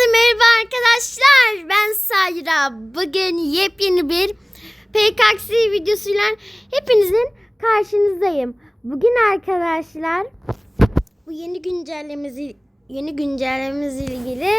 Herkese merhaba arkadaşlar. Ben Sayra. Bugün yepyeni bir PKX videosuyla hepinizin karşınızdayım. Bugün arkadaşlar bu yeni güncellememiz yeni güncellememizle ilgili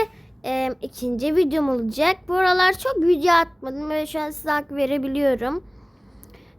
e, ikinci videom olacak. Bu aralar çok video atmadım ve şu an size hak verebiliyorum.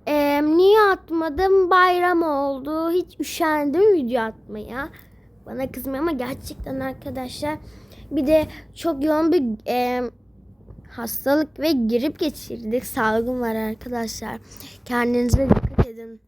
E, niye atmadım? Bayram oldu. Hiç üşendim video atmaya. Bana kızmıyor ama gerçekten arkadaşlar bir de çok yoğun bir e, hastalık ve grip geçirdik. Salgın var arkadaşlar. Kendinize dikkat edin.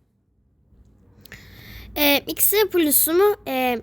E, X Plus'umu e,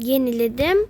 yeniledim.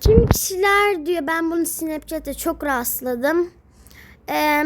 Kim kişiler diyor ben bunu Snapchat'te çok rastladım. E,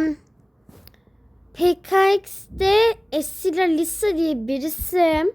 PKX'de Esila Lisa diye birisi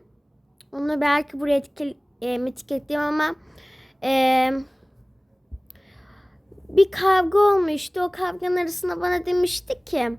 onu belki buraya etike, e, etiketleyeyim ama e, bir kavga olmuştu. O kavganın arasında bana demişti ki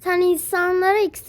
sen insanlara X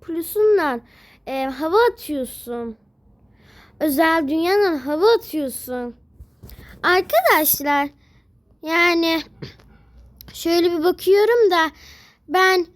Plus'undan e, hava atıyorsun. Özel dünyanın hava atıyorsun. Arkadaşlar yani şöyle bir bakıyorum da ben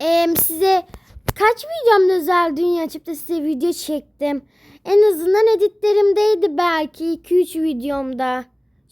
e, size kaç videomda özel dünya açıp size video çektim. En azından editlerimdeydi belki 2-3 videomda.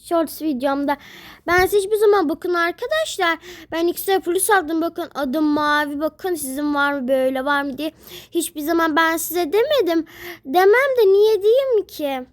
Shorts videomda. Ben size hiçbir zaman bakın arkadaşlar. Ben X'e plus aldım bakın adım mavi bakın sizin var mı böyle var mı diye. Hiçbir zaman ben size demedim. Demem de niye diyeyim ki?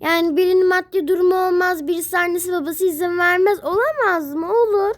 Yani birinin maddi durumu olmaz. Birisi annesi babası izin vermez. Olamaz mı? Olur.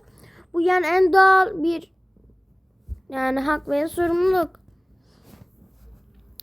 Bu yani en doğal bir yani hak ve sorumluluk.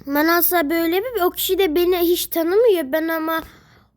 Ben asla böyle bir o kişi de beni hiç tanımıyor. Ben ama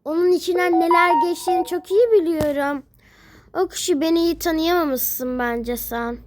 onun içinden neler geçtiğini çok iyi biliyorum. O kişi beni iyi tanıyamamışsın bence sen.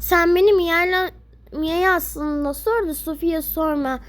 Sen beni Mia'yla Mia'ya aslında sor da Sofi'ye sorma.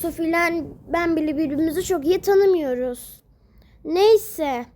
Sofi'yle ben bile birbirimizi çok iyi tanımıyoruz. Neyse.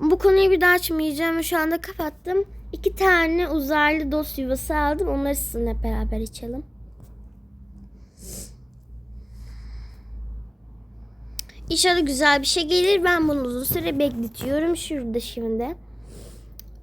Bu konuyu bir daha açmayacağım. Şu anda kapattım. İki tane uzaylı dost yuvası aldım. Onları sizinle beraber içelim. İnşallah güzel bir şey gelir. Ben bunu uzun süre bekletiyorum. Şurada şimdi.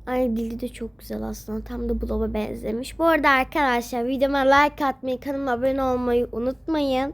Ay dili de çok güzel aslında. Tam da Blob'a benzemiş. Bu arada arkadaşlar videoma like atmayı, kanalıma abone olmayı unutmayın.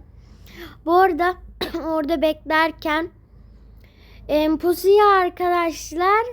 Bu arada orada beklerken Emposi'ye arkadaşlar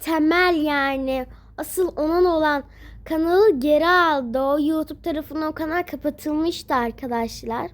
temel yani asıl onun olan kanalı geri aldı. O YouTube tarafından o kanal kapatılmıştı arkadaşlar.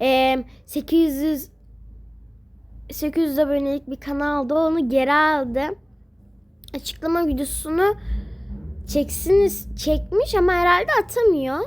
Ee, 800 800 abonelik bir kanalda onu geri aldı. Açıklama videosunu çeksiniz çekmiş ama herhalde atamıyor.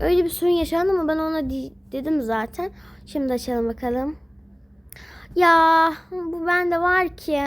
Öyle bir sorun yaşandı ama ben ona dedim zaten. Şimdi açalım bakalım. Ya bu bende var ki.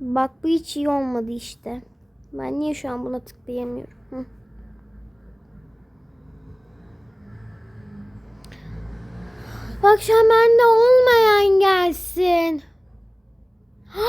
Bak bu hiç iyi olmadı işte. Ben niye şu an buna tıklayamıyorum? Bak bende olmayan gelsin.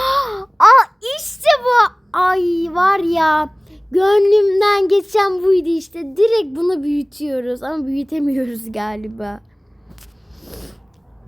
Aa işte bu. Ay var ya. Gönlümden geçen buydu işte. Direkt bunu büyütüyoruz ama büyütemiyoruz galiba.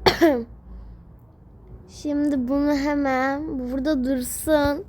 Şimdi bunu hemen burada dursun.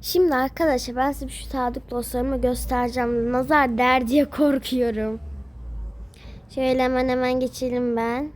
Şimdi arkadaşlar ben size şu sadık dostlarımı göstereceğim. Nazar der diye korkuyorum. Şöyle hemen hemen geçelim ben.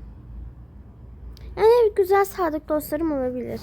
Yani güzel sadık dostlarım olabilir.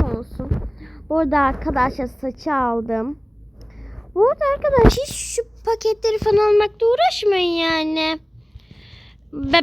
Ne olsun. Burada arkadaşlar saçı aldım. Burada arkadaş hiç şu paketleri falan almakta uğraşmayın yani.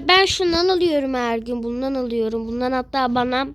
Ben şundan alıyorum her gün. Bundan alıyorum. Bundan hatta bana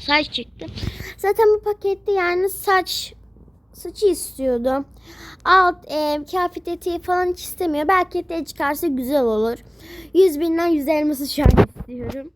saç çıktı. Zaten bu pakette yani saç saçı istiyordum. Alt e, kıyafet eteği falan hiç istemiyor. Belki eteği çıkarsa güzel olur. 100 binden 150 şu an istiyorum.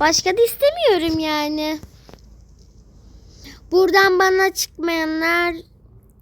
Başka da istemiyorum yani. Buradan bana çıkmayanlar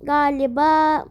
galiba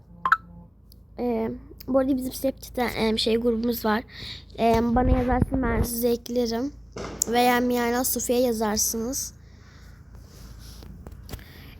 e, bu arada bizim Snapchat'te e, şey grubumuz var. E, bana yazarsın ben size eklerim. Veya Miyana Sofya yazarsınız.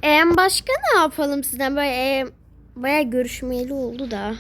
E, başka ne yapalım sizden böyle e, baya görüşmeyeli oldu da.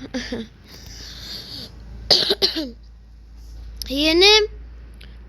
Yeni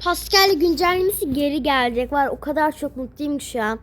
Pascal güncellemesi geri gelecek var. O kadar çok mutluyum ki şu an.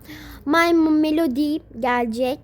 My Melody gelecek.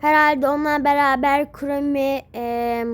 Herhalde onunla beraber Chrome e,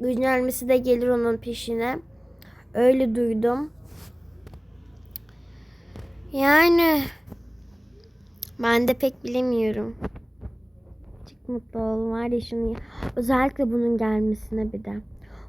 güncellemesi de gelir onun peşine. Öyle duydum. Yani ben de pek bilemiyorum. Çok mutlu oldum var ya şunu. Özellikle bunun gelmesine bir de.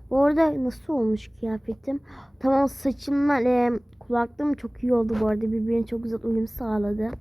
Bu arada nasıl olmuş kıyafetim? Tamam saçımla e, kulaklığım çok iyi oldu bu arada. Birbirine çok güzel uyum sağladı.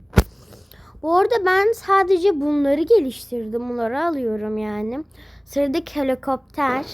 Bu arada ben sadece bunları geliştirdim. Bunları alıyorum yani. Sıradaki helikopter.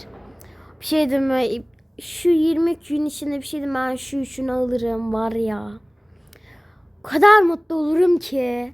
Bir şey deme. Şu 23 gün içinde bir şey deme. Ben şu üçünü alırım var ya. O kadar mutlu olurum ki.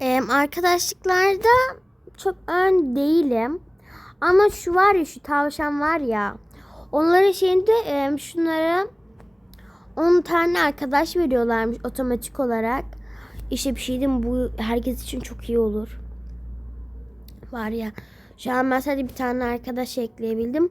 Ee, arkadaşlıklarda çok ön değilim. Ama şu var ya şu tavşan var ya. Onların şeyinde e, şunlara 10 tane arkadaş veriyorlarmış otomatik olarak. İşte bir şey mi? bu herkes için çok iyi olur. Var ya şu an ben sadece bir tane arkadaş ekleyebildim.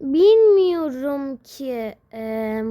Bilmiyorum ki e,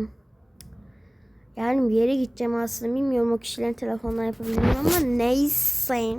yani bir yere gideceğim aslında bilmiyorum o kişilerin telefonla yapabilirim ama neyse.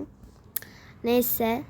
Neyse.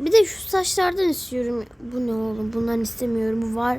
Bir de şu saçlardan istiyorum. Bu ne oğlum? Bundan istemiyorum. Bu var.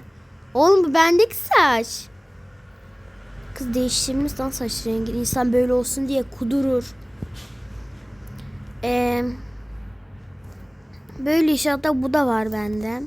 Oğlum bu bendeki saç. Kız değiştirmiş lan saç rengini. İnsan böyle olsun diye kudurur. Ee, böyle inşallah bu da var bende.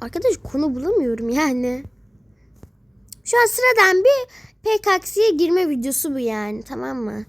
Arkadaş konu bulamıyorum yani. Şu an sıradan bir PKX'ye girme videosu bu yani tamam mı?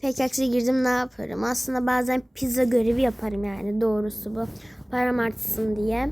PKX'ye girdim ne yaparım? Aslında bazen pizza görevi yaparım yani doğrusu bu. Param artsın diye.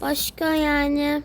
Başka yani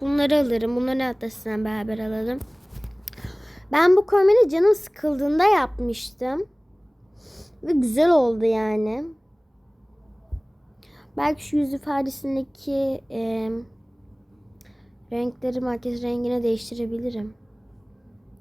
bunları alırım. Bunları hatta sizden beraber alalım. Ben bu komedi canım sıkıldığında yapmıştım. Ve güzel oldu yani. Belki şu yüz ifadesindeki e, renkleri makyaj rengine değiştirebilirim.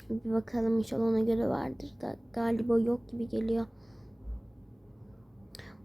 Bir bakalım inşallah ona göre vardır da galiba yok gibi geliyor.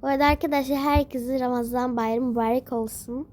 Bu arada arkadaşlar herkese Ramazan bayramı mübarek olsun.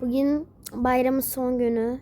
Bugün bayramın son günü.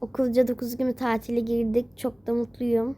Okulca 9 günü tatile girdik. Çok da mutluyum.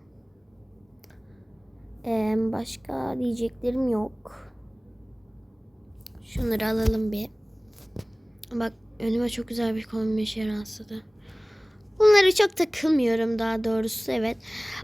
Ee, başka diyeceklerim yok. Şunları alalım bir. Bak önüme çok güzel bir kombin şey rastladı. Bunları çok takılmıyorum daha doğrusu evet.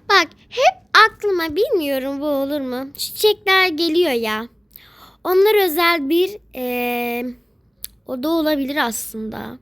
Bak hep aklıma bilmiyorum bu olur mu? Çiçekler geliyor ya. Onlar özel bir ee, o da olabilir aslında.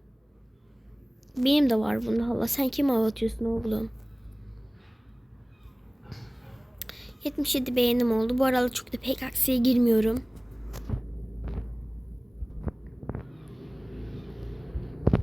Benim de var bunda Allah. Sen kim avatıyorsun oğlum? 77 beğenim oldu. Bu aralar çok da pek aksiye girmiyorum.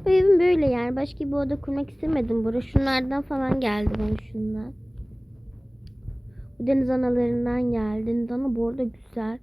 Evim böyle yani. Başka bir oda kurmak istemedim. Burası şunlardan falan geldi bana şunlar. Bu deniz analarından geldi. Deniz ana bu arada güzel.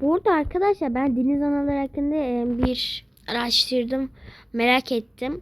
Bu arada arkadaşlar ben deniz anaları hakkında e, bir araştırdım. Merak ettim.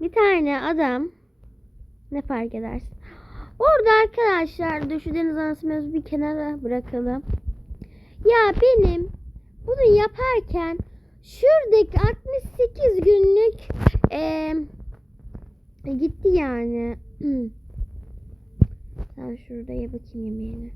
Bir tane adam ne fark edersin? Orada arkadaşlar da şu deniz anası mevzu bir kenara bırakalım. Ya benim bunu yaparken şuradaki 68 günlük e, gitti yani. Sen şurada ye bakayım yemeğini.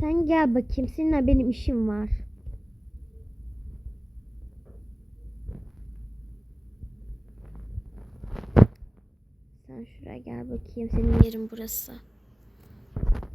Sen gel bakayım. Seninle benim işim var. Sen şuraya gel bakayım. Senin yerin burası.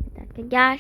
Bir dakika gel.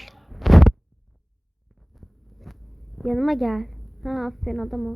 Yanıma gel. Ha aferin adam ol.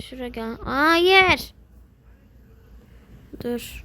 Şuraya gel. Hayır. Dur.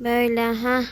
Böyle ha.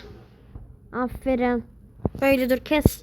Aferin. Böyle dur kes.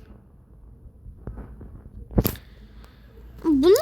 Bunu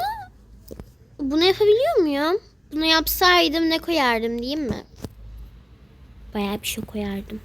bunu yapabiliyor muyum? Bunu yapsaydım ne koyardım değil mi? Bayağı bir şey koyardım.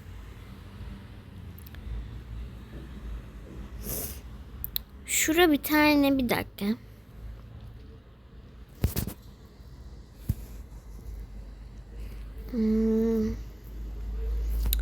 Şura bir tane bir dakika. Hmm.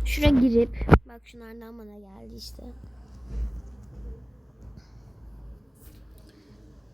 Şura girip bak şunlardan bana geldi işte.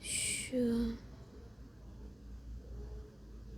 Şu.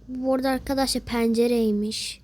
Bu arada arkadaşlar pencereymiş.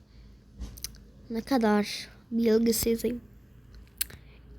Ne kadar bilgisizim.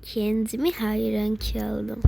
Kendimi hayran kaldım.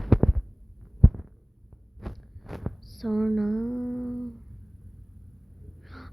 Sonra...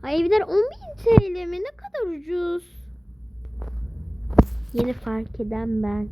Ay evler 10.000 TL mi? Ne kadar ucuz. Yeni fark eden ben.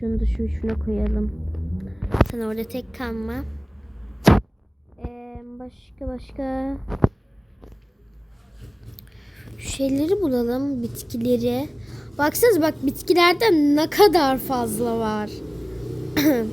Şunu da şu şuna koyalım. Sen orada tek kalma. Ee, başka başka şu şeyleri bulalım bitkileri. Baksanız bak bitkilerde ne kadar fazla var.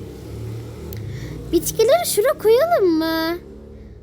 Bitkileri şuraya koyalım mı?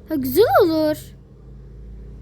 Ha güzel olur.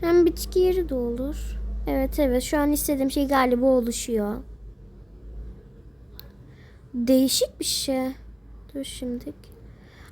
Hem bitki yeri de olur. Evet evet şu an istediğim şey galiba oluşuyor. Değişik bir şey. Dur şimdi.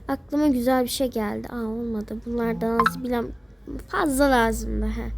Aklıma güzel bir şey geldi. Aa olmadı. Bunlardan az bilen fazla lazımdı. He.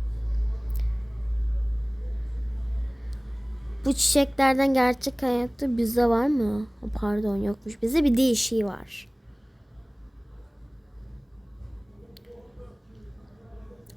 Bu çiçeklerden gerçek hayatta bizde var mı? Pardon yokmuş. Bizde bir değişiği var.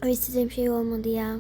Ay istediğim şey olmadı ya.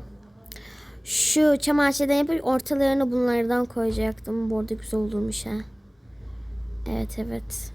Şu çam ağaçlarından yapıp ortalarına bunlardan koyacaktım. Bu arada güzel olurmuş ha. Evet evet.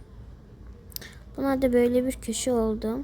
Buna da böyle bir köşe oldu.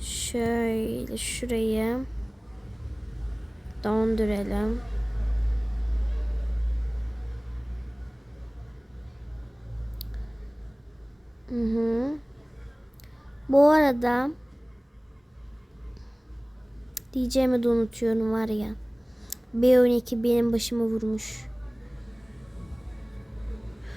Şöyle şurayı donduralım. Hı hı. Bu arada diyeceğimi de unutuyorum var ya. B12 benim başıma vurmuş.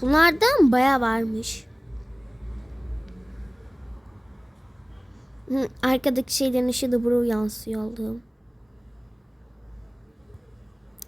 Bunlardan baya varmış. Arkadaki şeylerin ışığı da buraya yansıyor Allah'ım.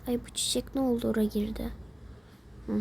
Ay bu çiçek ne oldu oraya girdi. Hı.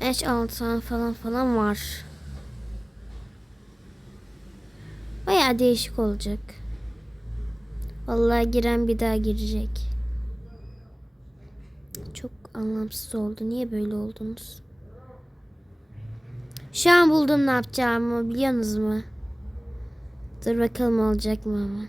Eş altı falan falan var. Baya değişik olacak. Vallahi giren bir daha girecek. Çok anlamsız oldu. Niye böyle oldunuz? Şu an buldum ne yapacağımı biliyorsunuz mu? Dur bakalım olacak mı ama.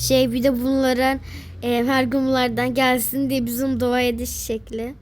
Şey bir de bunların e, her gün gelsin diye bizim dua ediş şekli.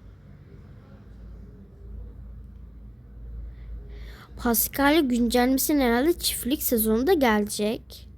Paskalya güncellemesinin herhalde çiftlik sezonunda gelecek.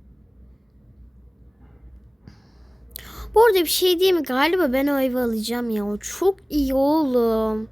Bu arada bir şey diyeyim mi? Galiba ben o evi alacağım ya. O çok iyi oğlum.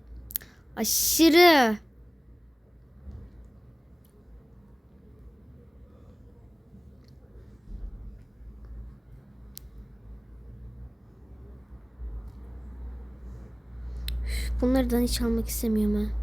Aşırı. Bunlardan hiç almak istemiyorum ha.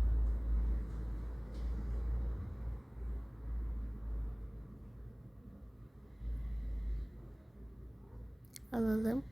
Alalım.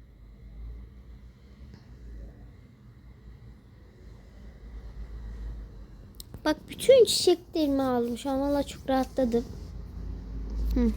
Bak bütün çiçeklerimi aldım. Şu valla çok rahatladım. Hı.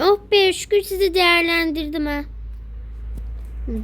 Oh be şükür sizi değerlendirdim ha.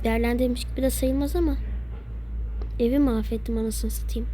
Değerlendirmiş gibi de sayılmaz ama. Evi mahvettim anasını satayım.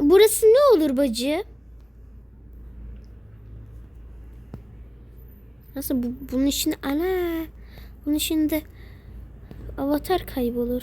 Burası ne olur bacı? Nasıl bu, bunun için ana bunun içinde avatar kaybolur.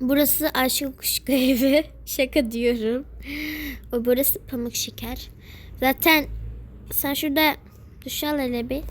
Burası aşık kuşku evi. Şaka diyorum. O burası pamuk şeker. Zaten sen şurada duş al hele bir.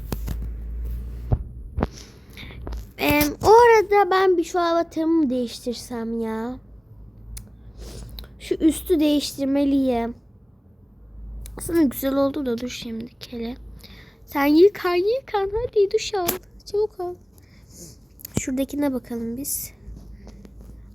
Ee, o arada ben bir şu avatarımı değiştirsem ya. Şu üstü değiştirmeliyim. Aslında güzel oldu da dur şimdi kele. Sen yıkan yıkan hadi duş al. Çabuk al. Şuradakine bakalım biz.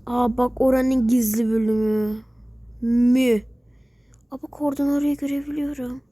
Aa bak oranın gizli bölümü. Mü. Aa bak oradan oraya görebiliyorum.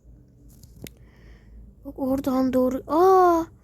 Bak oradan doğru. Aa.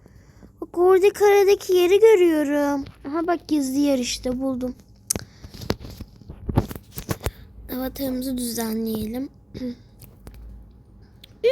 Orada karadaki yeri görüyorum. Aha bak gizli yer işte buldum. avatarımızı düzenleyelim.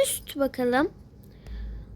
Üst bakalım.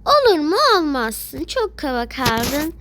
Olur mu olmazsın. Çok kaba kaldın.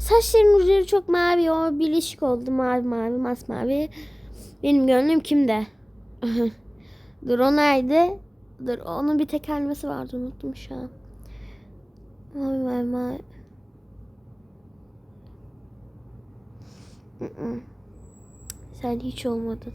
Saçların uçları çok mavi. O birleşik oldu. Mavi mavi masmavi. Benim gönlüm kimde? Dur o nerede? Dur onun bir tekerlemesi vardı unuttum şu an. Mavi mavi mavi. Sen hiç olmadın.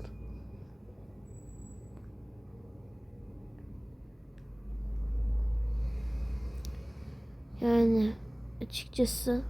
Yani açıkçası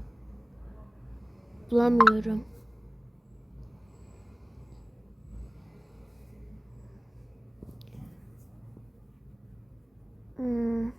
bulamıyorum. Hmm.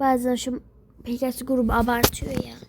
Bazen şu Pegasus grubu abartıyor ya.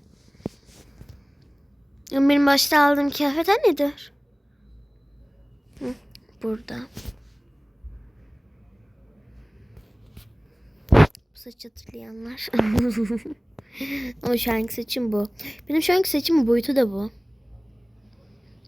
Benim başta aldığım kıyafetler nedir? Hı, burada. Bu saç hatırlayanlar. Ama şu anki saçım bu. Benim şu anki saçımın boyutu da bu.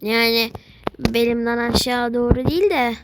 Yani belimden aşağı doğru değil de.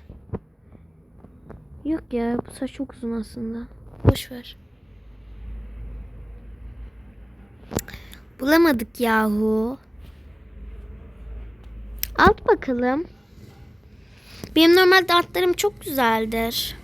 Yok ya bu saç çok uzun aslında. Boş ver. Bulamadık yahu. Alt bakalım. Benim normalde altlarım çok güzeldir.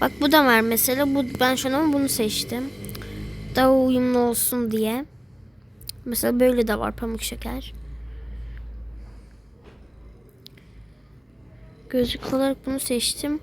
Bak bu da var mesela. Bu ben şu an bunu seçtim. Daha uyumlu olsun diye. Mesela böyle de var pamuk şeker. Gözlük olarak bunu seçtim.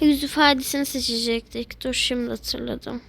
Yüz ifadesini seçecektik. Dur şimdi hatırladım.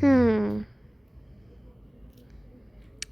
Hmm.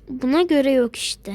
Buna göre yok işte.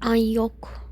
Ay yok.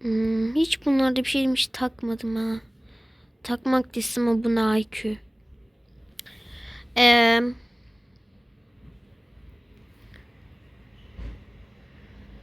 Hmm, hiç bunlarda bir şeyim hiç takmadım ha. Takmak desim ama buna IQ. Eee...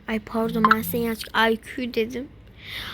Ay pardon ben seni yanlış IQ dedim.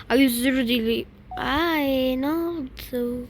Ay özür dilerim. Ay ne oldu?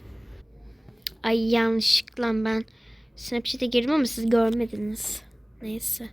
Ay yanlışlıkla ben Snapchat'e girdim ama siz görmediniz. Neyse.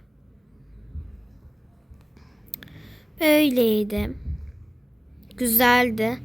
Böyleydi. Güzeldi.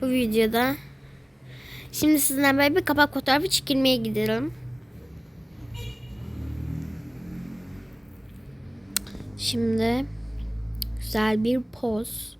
Bu videoda. Şimdi sizinle böyle bir kapak fotoğrafı çekilmeye gidelim. Şimdi güzel bir poz.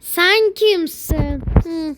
Sen kimsin? Hı.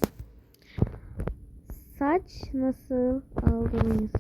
Saç nasıl aldınız?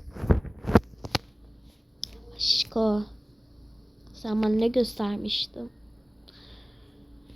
Aşko. Sen bana ne göstermiştin?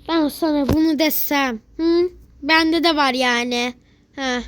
Ben sana bunu desem. Hı? Bende de var yani. Ha.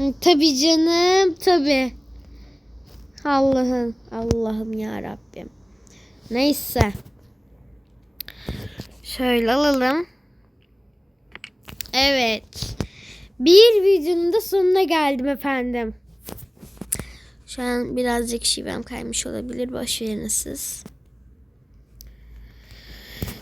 Hı, Tabii canım, tabii. Allah'ım, Allah'ım ya Rabbim. Neyse. Şöyle alalım. Evet. Bir videonun da sonuna geldim efendim. Şu an birazcık şivem kaymış olabilir. Boş verin siz.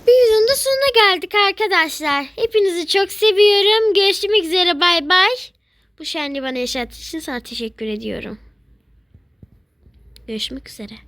Bir videonun da sonuna geldik arkadaşlar. Hepinizi çok seviyorum. Görüşmek üzere. Bay bay. Bu şenliği bana yaşattığı için sana teşekkür ediyorum. Görüşmek üzere.